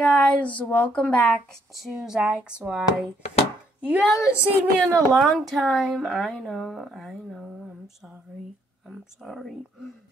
guys, welcome back to ZachXY. You haven't seen me in a long time. I know, I know. I'm sorry. I'm sorry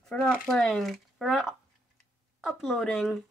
for not playing, for not uploading.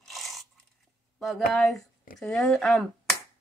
But guys, today I'm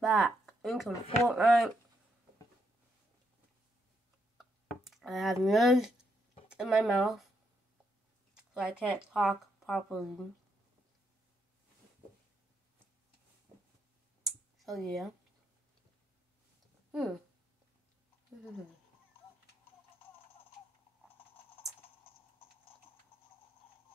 back into Fortnite. I have nose in my mouth, so I can't talk properly. So yeah. Hmm.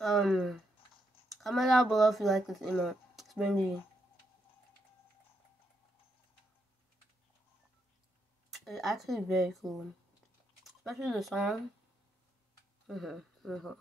um, comment down below if you like this emote. It's Benji. It's actually very cool, especially the song. Mhm. Mhm.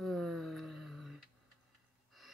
Hmm.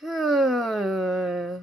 Hmm.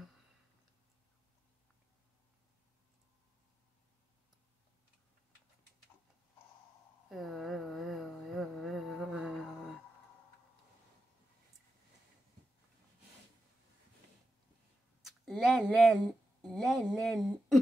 Le le le le.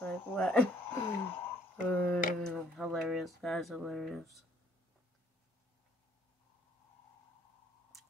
Like what? hilarious, guys, hilarious.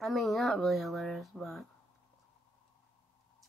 I mean, not really hilarious, but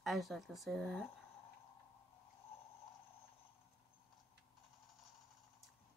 I just like to say that.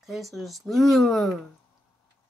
Okay, so just leave me alone.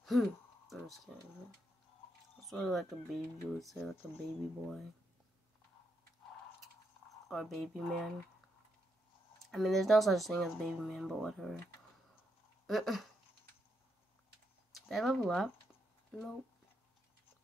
Hmm. I'm just kidding. That's sort of like a baby you would say, like a baby boy. Or baby man. I mean, there's no such thing as baby man, but whatever. Did I level up? Nope.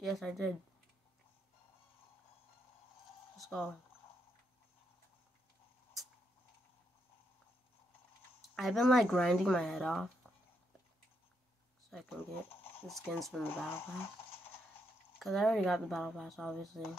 Yes, I did. Let's. I've been like grinding my head off so I can get the skins from the battle pass. Cause I already got the battle pass, obviously.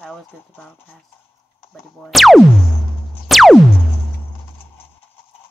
I always get the battle pass, buddy boy.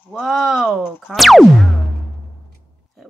Whoa, calm down.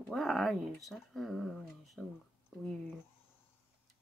Where are you? Away. Hmm, so weird.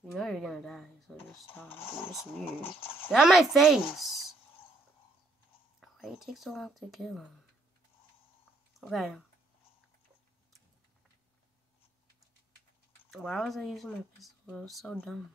You know you're gonna die, so just stop. It's weird. Get out my face! Why you take so long to kill him? Okay. Why was I using my pistol? It was so dumb.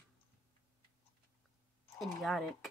Idiotic.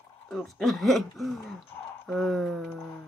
Kidding. um,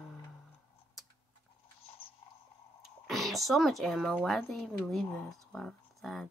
so much ammo. Why did they even leave this? Wow, sad.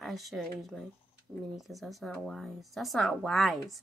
I shouldn't use my mini because that's not wise. That's not wise.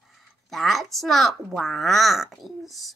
That's not wise.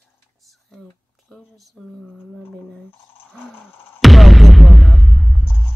Like, can you just me? That'd be nice. Bro, get blown up.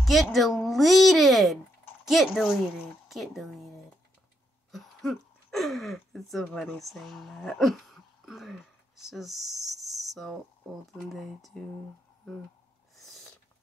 Get deleted. Get deleted. Get deleted. it's so funny saying that. it's just so olden day too. Hmm.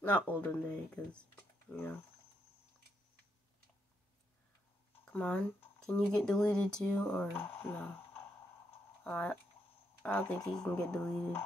Not olden day because, you know. On. Can you get deleted too or no? Uh, I don't think he can get deleted.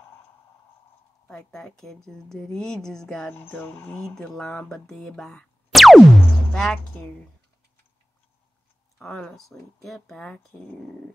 Like that kid just did. He just got deleted Lamba Deba. Get back here. Honestly, get back here.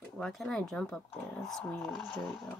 Wait, why can't I jump up there? That's weird. There we go.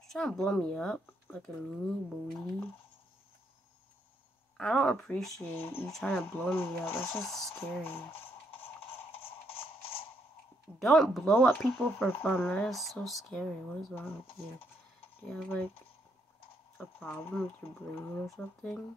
He's trying to blow me up like a mini bully. I don't appreciate you trying to blow me up. That's just scary. Don't blow up people for fun. That is so scary. What is wrong with you? Do you have like a problem with your brain or something?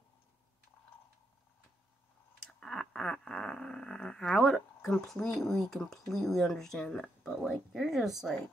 I, I, I, I would completely, completely understand that. But like, you're just like,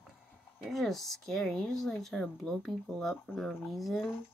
you're just scary. You're just like trying to blow people up for no reason.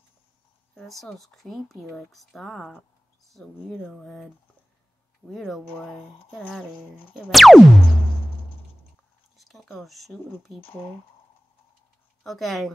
That sounds creepy. Like, stop. This is a weirdo head. Weirdo boy. Get out of here. Get back. Just can't go shooting people. Okay.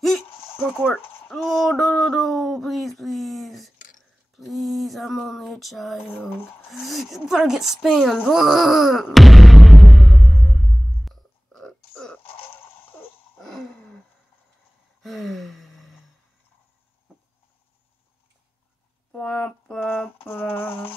Heat parkour. Oh no no no! Please please please! I'm only a child. You better get spammed. Womp, womp, womp.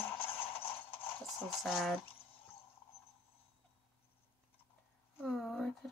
That's so sad. Oh, I could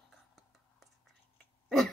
have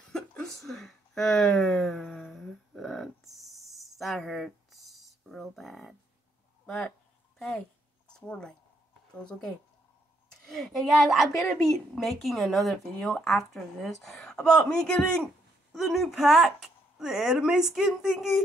uh, That's that hurts real bad. But hey, it's Fortnite. So it's okay. And guys, I'm gonna be making another video after this about me getting the new pack, the anime skin thingy.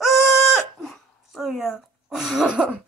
Uh, so yeah.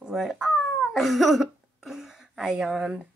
like ah I yawned.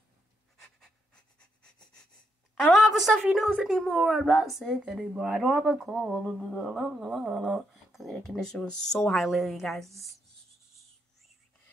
I don't have a stuffy nose anymore. I'm not sick anymore. I don't have a cold. Because the air conditioner was so high lately, guys.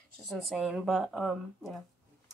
It's just insane. But um, yeah,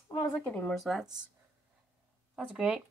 I'm not sick anymore, so that's that's great.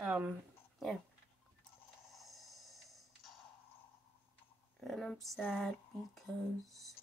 Um, yeah. And I'm sad because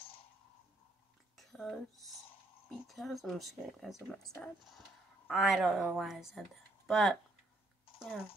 because because I'm just kidding, guys. I'm not sad. I don't know why I said that. But, yeah.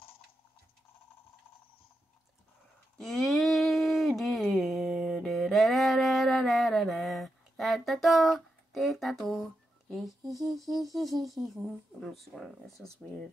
It's just weird.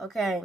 Okay.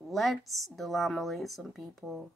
Let's delamelate some people.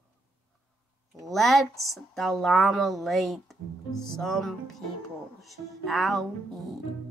Let's delamelate some people, shall we?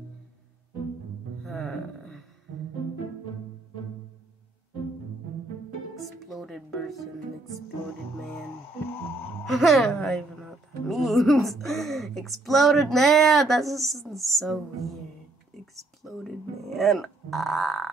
exploded person, exploded man. I don't even know what that means. exploded man. That's just so weird. Exploded man. Ah.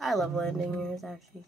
I love landing here. Actually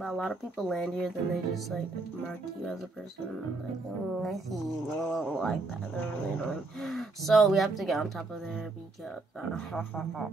but a lot of people land here, then they just like mark you as a person. Like, oh, I see you. Oh, like that. They're really annoying. So we have to get on top of there because uh,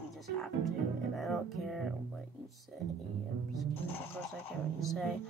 we just have to. And I don't care what you say. Of course, I care what you say.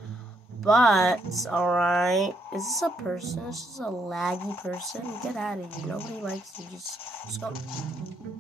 But alright, is this a person? This is this a laggy person? Get out of here. Nobody likes you. Just, just go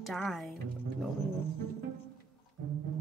die. Nobody likes you.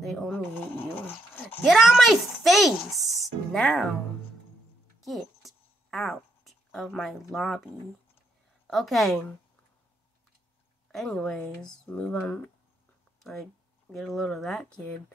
They only hate you. Get out my face! Now. Get out of my lobby. Okay. Anyways, move on. Like, get a load of that kid.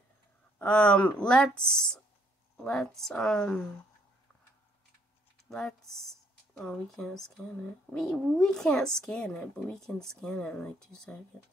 Um, let's, let's, um, let's, oh, we can't scan it. We, we can't scan it, but we can scan it in like two seconds.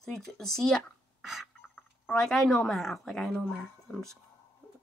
Three, two, see, like I know math. Like I know math. I'm just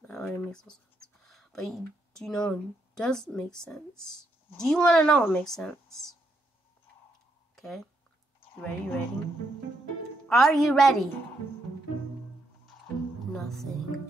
that really makes no sense. But you, do you know it does make sense? Do you want to know what makes sense? Okay. You ready? You ready? Are you ready? Nothing.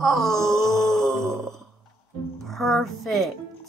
Oh, perfect.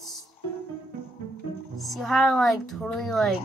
See how I like totally like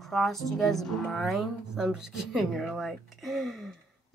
crossed you guys' minds? I'm just kidding. You're like.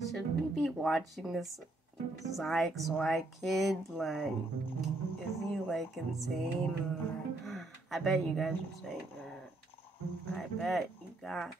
Should we be watching this XY kid? Like, is he like insane? Or... I bet you guys are saying that. I bet you guys.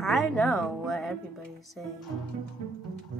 I know what everybody's saying.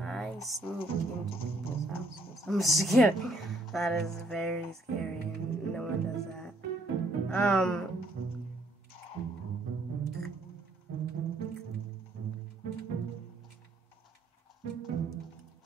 I sneak into people's houses. I'm just kidding. That is very scary, and no one does that. Um,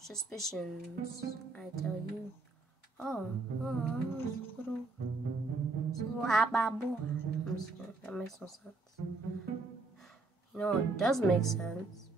suspicions, I tell you. Oh, oh, this little, little eyeball boy. I'm. That makes no sense. You know, it does make sense.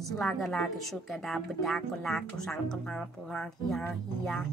Slaga laga shuka da badako lako shanko lampo hiya hiya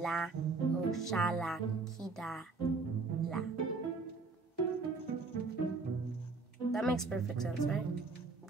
la oshala kida la. Oh, That makes perfect sense, right?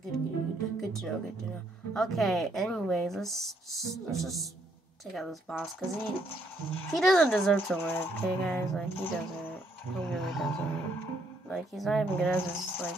Good, good, good, to know. Good to know. Okay. Anyways, let's let's just take out this boss because he he doesn't deserve to win. Okay, guys. Like he doesn't. He really doesn't. Like he's not even good at this like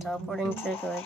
teleporting trick. Like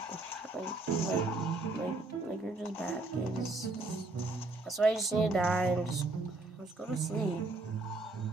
like like like, like you're just bad. Okay, just that's why you just need to die and just just go to sleep,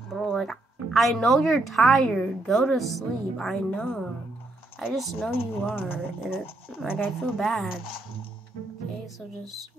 bro. Like I know you're tired. Go to sleep. I know. I just know you are, and it, like I feel bad. Okay, so just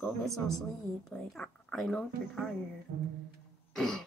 go get some sleep. Like I, I know you're tired.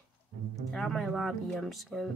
Get out my lobby. I'm just gonna.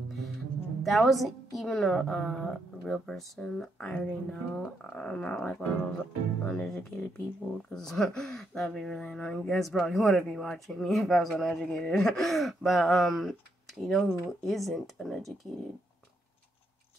That wasn't even a, a real person. I already know. I'm not like one of those uneducated people because that'd be really annoying. You guys probably wouldn't be watching me if I was uneducated. but um, you know who isn't uneducated?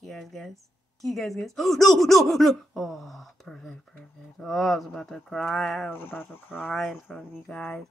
You guys guess? You guys guess? Oh no, no, no! Oh, perfect, perfect. Oh, I was about to cry. I was about to cry in front of you guys.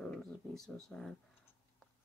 It would be so sad.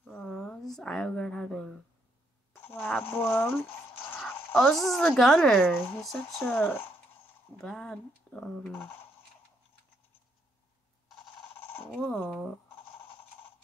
Oh, this is IO guard having problems. Oh, this is the Gunnar. He's such a bad, um... Whoa.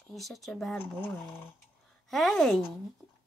He's such a bad boy. Hey!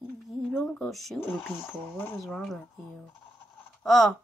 You don't go shooting people. What is wrong with you? Oh.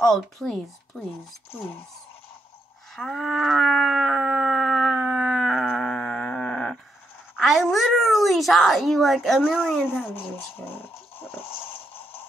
Oh, please, please, please. Ha! I literally shot you like a million times this game.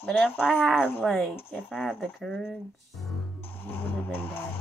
But if I had like, if I had the courage, he would have been dead.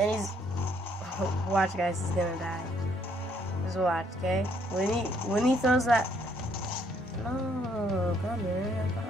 And he's, watch guys, he's gonna die. Just watch, okay? When he, when he throws that, no, come here.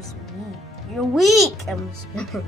Just weak. You're weak! I'm just oh,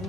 he.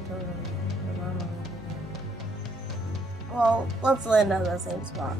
Well, let's land on the same spot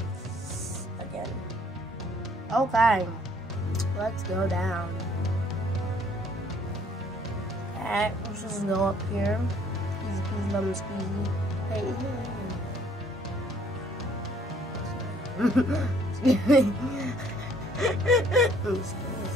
again. Okay, let's go down. Okay, let's just go up here. Easy peasy lemon squeezy. Hey,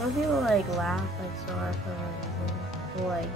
Some people like laugh like so hard for no reason. Well, like,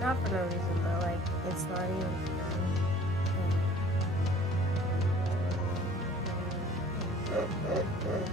not for no reason, but like, it's not even funny.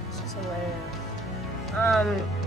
It's just hilarious. Um.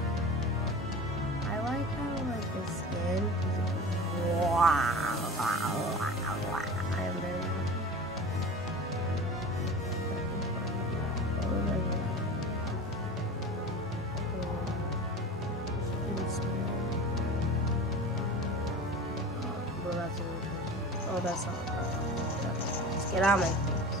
Let's get out of my face.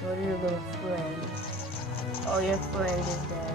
What are your little friends? Oh, your friend is dead.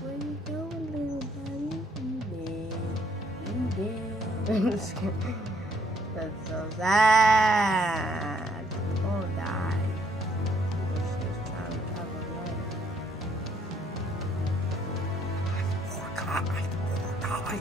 Where you going, little buddy? You dead. You dead. That's so sad.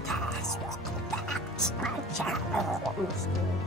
I'm just kidding.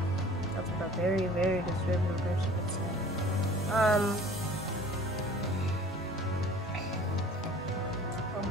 That's what a very, very disturbing person would say. Um,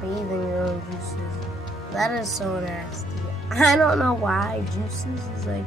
bathing your own juices. That is so nasty. I don't know why juices is like,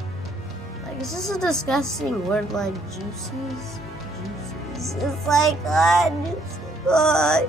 like it's just a disgusting word. Like juices, juices. It's like ah, juices. ah.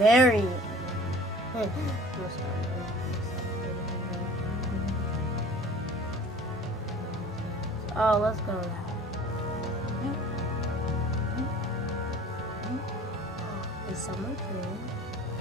Very. Oh, let's go now. Is someone killing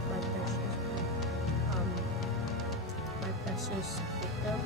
my precious, um, my precious victim?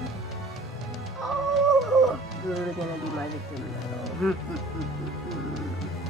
Oh, you're gonna be my victim now.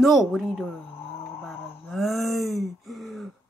No, what are you doing? Say.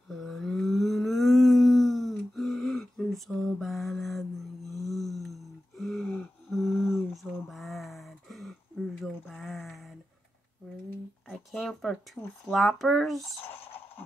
What do you do? You're so bad at the game. You're so bad. You're so bad. Really? I came for two floppers?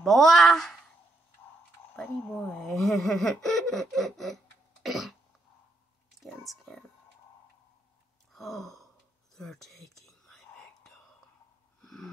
Boy! Buddy boy. scan, scan. Oh, they're taking my victim. Mm, They're dying. They're dead. They're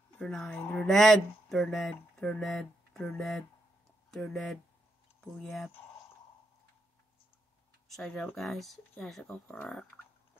dead. They're dead. They're dead. They're dead. Booyah. Oh, should I jump, guys? Yeah, I should go for it.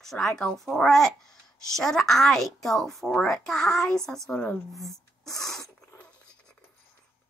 Should I go for it? Should I go for it, guys? That's what a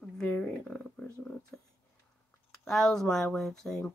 very annoying person would say. That was my way of saying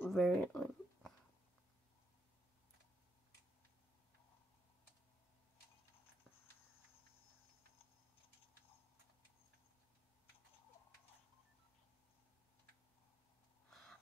very annoying.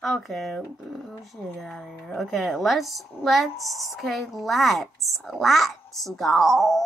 Okay, we should get out of here. Okay, let's let's okay, let's let's go.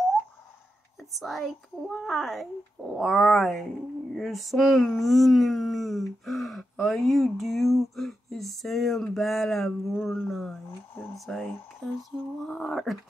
It's like why? Why? You're so mean to me. All you do is say I'm bad at Fortnite. It's like, cause you are.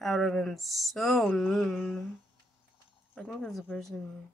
I would have been so mean. I think there's a person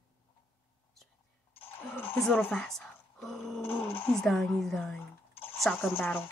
here. He's a little fast. He's dying, he's dying. Shotgun battle.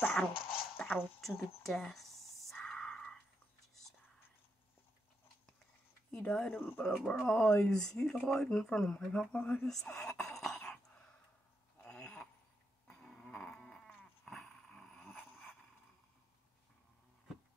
Battle. Battle to the death. He died in front of our eyes. He died in front of my eyes.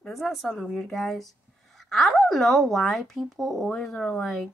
Does that sound weird, guys? I don't know why people always are like,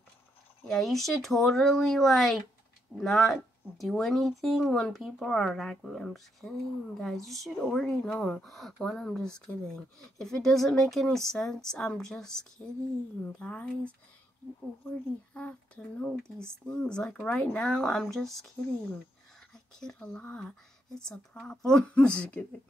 yeah, you should totally, like, not do anything when people are attacking. I'm just kidding, guys. You should already know when I'm just kidding. If it doesn't make any sense, I'm just kidding, guys. You already have to know these things. Like right now, I'm just kidding. I kid a lot. It's a problem. I'm just kidding.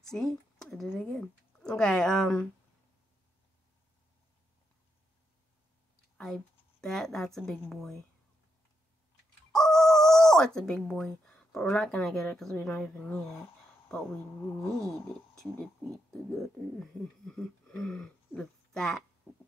See? I did it again. Okay, um. I bet that's a big boy. Oh, it's a big boy. But we're not to get it because we don't even need it. But we need it to defeat the Gunnar. the fat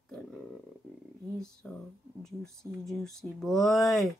Gunnar. He's so juicy, juicy boy.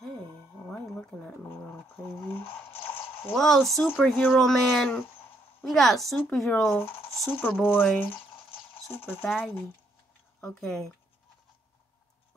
Hey, why are you looking at me little crazy? Whoa, superhero man. We got superhero, superboy, super fatty. Okay.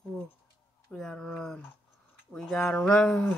Ooh. We gotta run. We gotta run.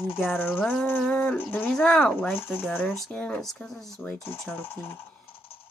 We gotta run. The reason I don't like the Gunnar skin is because it's way too chunky.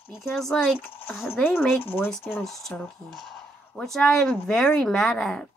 Because, like, they make boy skins chunky. Which I am very mad at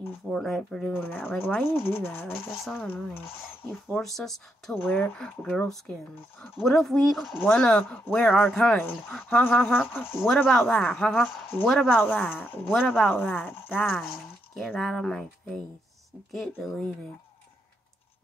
you Fortnite for doing that. Like, why you do that? Like, that's so annoying. You force us to wear girl skins. What if we wanna wear our kind? Ha ha ha. What about that? Ha ha. What about that? What about that? Die. Get out of my face. Get deleted.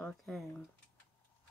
Okay.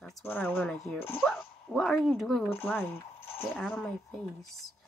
That's what I want to hear. What, what are you doing with life? Get out of my face.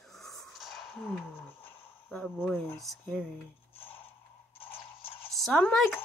Hmm. That boy is scary. Some like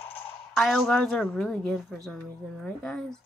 IO guards are really good for some reason, right guys?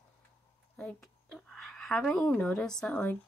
Like haven't you noticed that like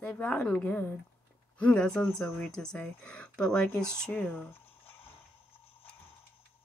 they've gotten good? that sounds so weird to say. But like it's true.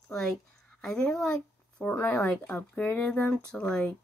Like I think like Fortnite like upgraded them to like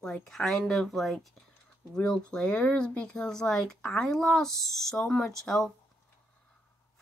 like kind of like real players because like I lost so much health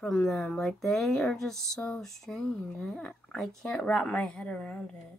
from them. Like they are just so strange. I, I can't wrap my head around it.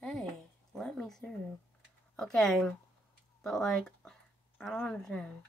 Hey, let me through. Okay, but like I don't understand.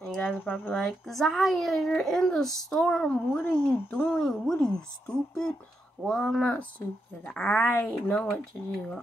And you guys are probably like, Zaya, you're in the storm. What are you doing? What are you stupid? Well, I'm not stupid. I know what to do.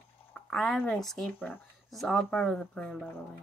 I have an escape route. This is all part of the plan, by the way.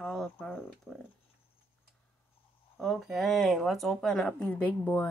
All a part of the plan. Okay, let's open up these big boy,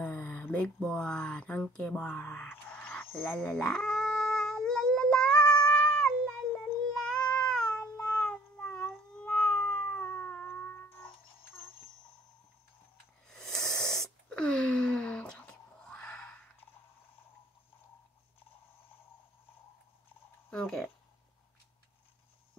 big boy, donkey boy. La la la. Mm. Okay.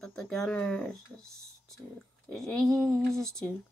But the Gunnar is just too. He, he's just too.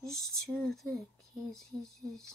He's too thick. He's he's he's.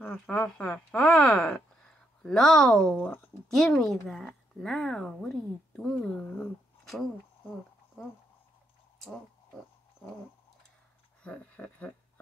no, give me that now. What are you doing?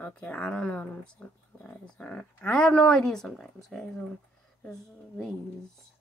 okay, I don't know what I'm saying, guys. I have no idea sometimes, guys. So just please,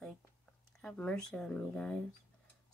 like, have mercy on me, guys.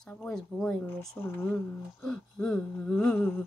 Stop always bullying. You're so mean.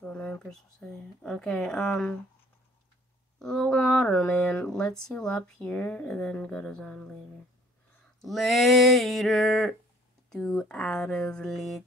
so another person say. Okay, um, little water, man. Let's heal up here and then go to zone later. Later. Two hours later.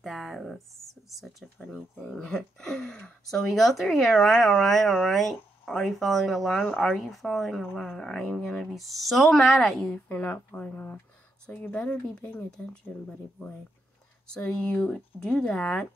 That's such a funny thing. so we go through here, right? Alright, alright. Are you following along? Are you following along? I am gonna be so mad at you if you're not following along. So you better be paying attention, buddy boy. So you do that.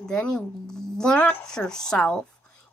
Then you launch yourself.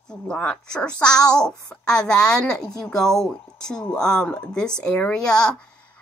You launch yourself, and then you go to um this area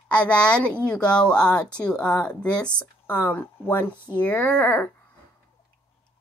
and then you go uh, to uh, this um, one here.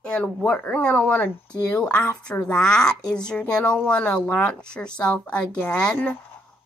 And what you're going to want to do after that is you're going to want to launch yourself again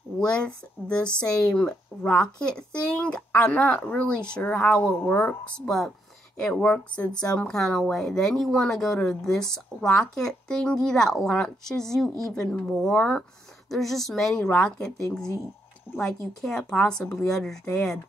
with the same rocket thing. I'm not really sure how it works, but it works in some kind of way. Then you want to go to this rocket thingy that launches you even more. There's just many rocket things you like you can't possibly understand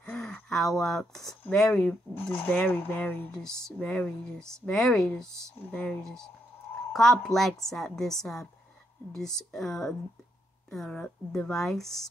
how uh very just very very just very just very just very just complex that this uh this uh, device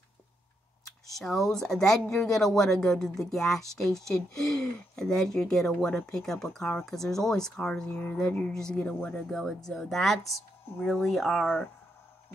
shows and then you're gonna want to go to the gas station and then you're gonna want to pick up a car because there's always cars here and then you're just gonna want to go and so that's really our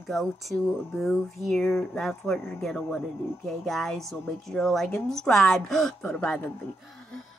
go to move here. That's what you're gonna want to do, okay, guys? So make sure to like and subscribe. Notify. Thing.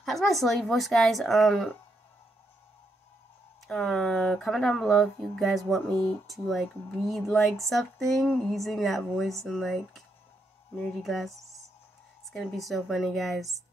How's my silly voice, guys? Um, uh, comment down below if you guys want me to like read like something using that voice and like nerdy glasses. It's gonna be so funny, guys.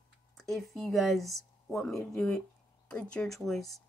If you guys want me to do it, it's your choice.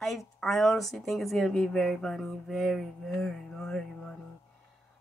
I I honestly think it's gonna be very funny, very very very funny.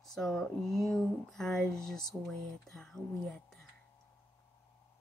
So you guys just wait at that, we at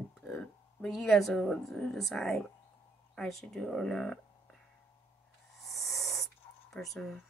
that. But you guys are the ones to decide I should do it or not. Person,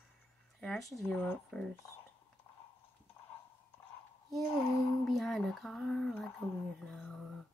yeah, I should heal up first. Healing behind a car like a weirdo.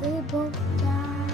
they both die.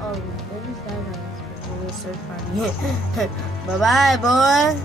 Oh, maybe that guys. Maybe search party. bye bye, boy.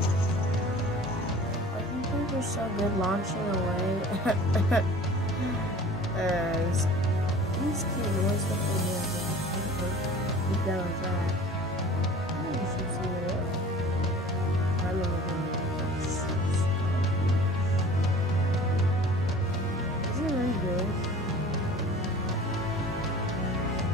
I think we're so good launching away. and uh, these kids always stuff in here. Keep that on track. You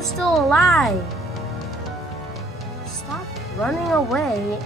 you still alive? Stop running away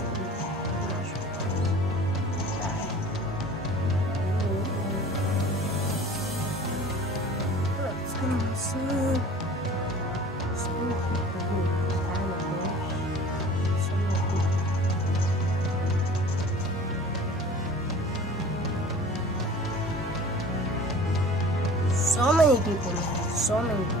people. So many people.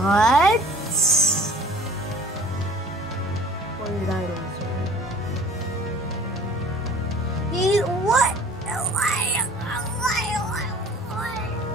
What? What did I do? He, what? What?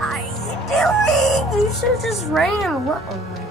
Are you doing? You should just ran. What? Oh my god.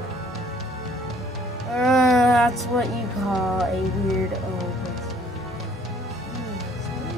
Uh, that's what you call a weird. He's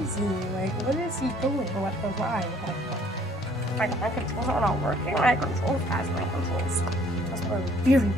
crazy. Like, what is he doing? What the why? Like, my controls are not working. My controls has my controls. That's what I'm very,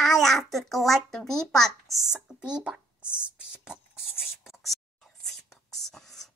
I have to collect the V-Bucks. V-Bucks. V-Bucks. V-Bucks. V-Bucks.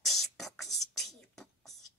V-Bucks. V-Bucks.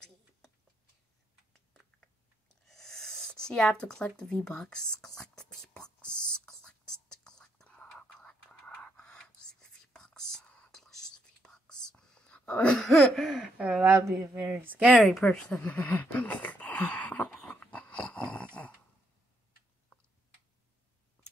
So you have to collect the V-Bucks. Collect the V-Bucks. Collect, collect them all. Collect them all. See the V-Bucks. Delicious V-Bucks. oh, that would be a very scary person.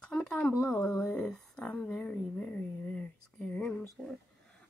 Comment down below if I'm very, very, very scary. I'm scared.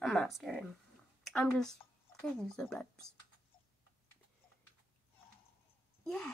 I'm not scared. I'm just taking sometimes. Yeah.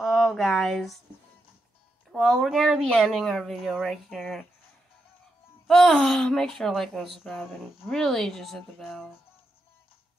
Oh, guys. Well, we're going to be ending our video right here. Oh, make sure to like and subscribe and really just hit the bell.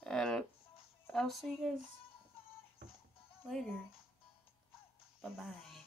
And I'll see you guys later. Bye-bye.